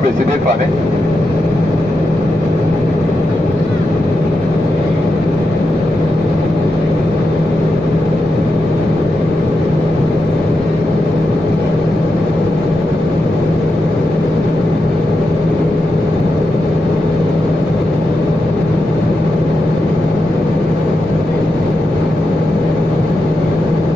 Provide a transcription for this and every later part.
brasileiro, falei.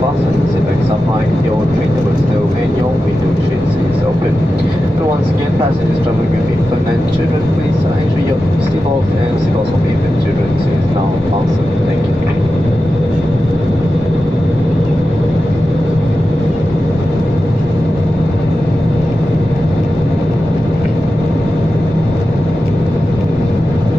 buttons it makes up your trigger was still in your window shades is open. And once again passengers traveling with infant and children